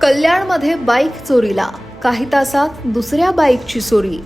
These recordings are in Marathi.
कल्याणमध्ये बाईक चोरीला. काही तासात दुसऱ्या बाईकची चोरी.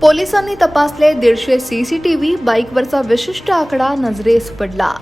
पोलिसांनी तपासले दीडशे सीसीटीव्ही बाईकवरचा विशिष्ट आकडा नजरेस पडला.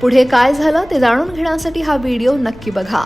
पुढे काय झालं ते जाणून घेण्यासाठी हा व्हिडिओ नक्की बघा.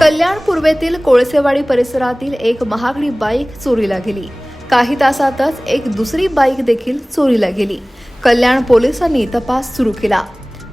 कल्याण पूर्वेतील कोळसेवाडी परिसरातील एक महागडी बाईक चोरीला गेली. काही तासातच एक दुसरी बाईक देखील चोरीला गेली. कल्याण पोलिसांनी तपास सुरू केला.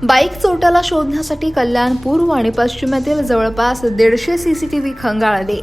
बाईक चोरट्याला शोधण्यासाठी कल्याण पूर्व आणि पश्चिमेतील जवळपास दीडशे सीसीटीव्ही खंगाळले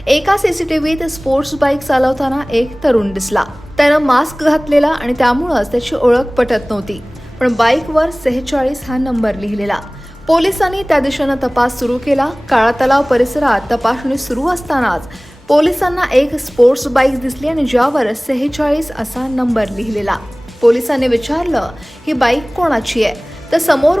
एका सीसीटीव्हीत स्पोर्ट्स बाईक चालवताना एक तरुण दिसला. त्यानं मास्क घातलेला आणि त्यामुळंच त्याची ओळख पटत नव्हती. पण बाईकवर सेहेचाळीस हा नंबर लिहिलेला. पोलिसांनी त्या दिशेनं तपास सुरू केला. काळा तलाव परिसरात तपासणी सुरू असतानाच पोलिसांना एक स्पोर्ट्स बाईक दिसली आणि ज्यावर सेहेचाळीस असा नंबर लिहिलेला. पोलिसांनी विचारलं ही बाईक कोणाची आहे? तर समोर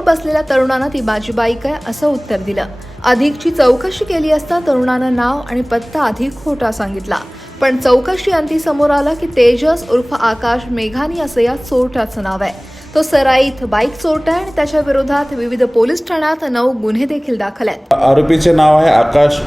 बसलेल्या तरुणानं ती माझी बाईक आहे असं उत्तर दिलं. अधिकची चौकशी केली असता तरुणानं नाव आणि पत्ता अधिक खोटा सांगितला. पण चौकशी अंती समोर आला की तेजस उर्फ आकाश मेघानी असं या चोरट्याचं नाव आहे. तो सराईत बाईक चोरटा आहे आणि त्याच्या विरोधात विविध पोलीस ठाण्यात नऊ गुन्हे देखील दाखल आहेत. आरोपीचे नाव आहे आकाश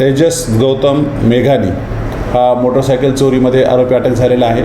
तेजस गौतम मेघानी. हा मोटरसायकल चोरीमध्ये आरोपी अटक झालेला आहे.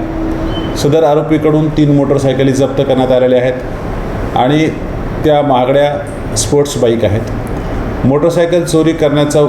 सदर आरोपीकडून तीन मोटरसायकली जप्त करण्यात आलेल्या आहेत. आणि त्या महागड्या स्पोर्ट्स बाईक आहेत. मोटरसायकल चोरी करण्याचा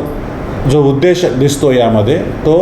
जो उद्देश दिसतो यामध्ये तो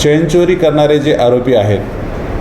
चेन चोरी करणारे जे आरोपी आहेत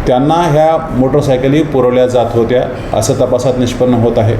त्यांना ह्या मोटरसायकली पुरवल्या जात होत्या असं तपासात निष्पन्न होत आहे.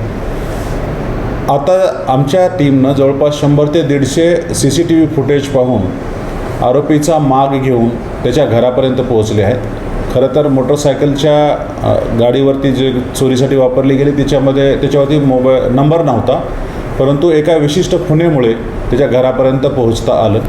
आता आमच्या टीमनं जवळपास शंभर ते दीडशे C C T V footage पाहून आरोपीचा माग घेऊन त्याच्या घरापर्यंत पोहोचले आहेत. खरं तर मोटरसायकलच्या गाडीवरती जे चोरीसाठी वापरली गेली त्याच्यामध्ये त्याच्यावरती मोबाईल नंबर नव्हता. परंतु एका विशिष्ट खुनेमुळे त्याच्या घरापर्यंत पोहोचता आलं.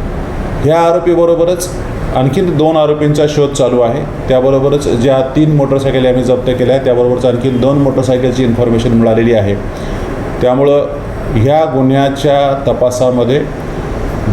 ह्या आरोपीबरोबरच आणखीन दोन आरोपींचा शोध चालू आहे. त्याबरोबरच ज्या तीन मोटरसायकली आम्ही जप्त केल्या आहेत त्याबरोबरच आणखीन दोन मोटरसायकलची इन्फॉर्मेशन मिळालेली आहे. त्यामुळं ह्या गुन्ह्याच्या तपासामध्ये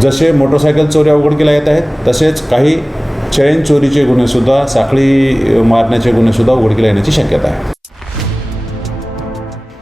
जसे मोटरसायकल चोऱ्या उघडकीला येत आहेत तसेच काही चैन चोरीचे गुन्हेसुद्धा साखळी मारण्याचे गुन्हेसुद्धा उघडकीला येण्याची शक्यता आहे.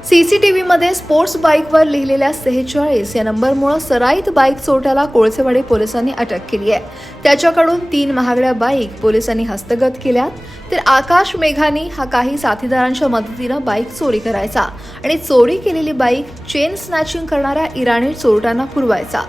सीसीटीव्हीमध्ये स्पोर्ट्स बाईकवर लिहिलेल्या सेहेचाळीस या नंबरमुळे सराईत बाईक चोरट्याला कोळसेवाडी पोलिसांनी अटक केली आहे. त्याच्याकडून तीन महागड्या बाईक पोलिसांनी हस्तगत केल्यात. तर आकाश मेघानी हा काही साथीदारांच्या मदतीनं बाईक चोरी करायचा आणि चोरी केलेली बाईक चेन स्नॅचिंग करणाऱ्या इराणी चोरट्यांना पुरवायचा.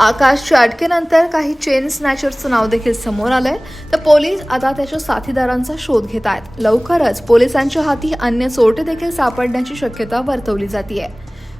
आकाशच्या अटकेनंतर काही चेन स्नॅचर्सचं नाव देखील समोर आलंय. तर पोलीस आता त्याच्या साथीदारांचा शोध घेत आहेत. लवकरच पोलिसांच्या हाती अन्य चोरटे देखील सापडण्याची शक्यता वर्तवली जाते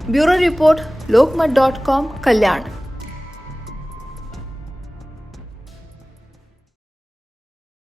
bureau report Lokmat dot com Kalyan.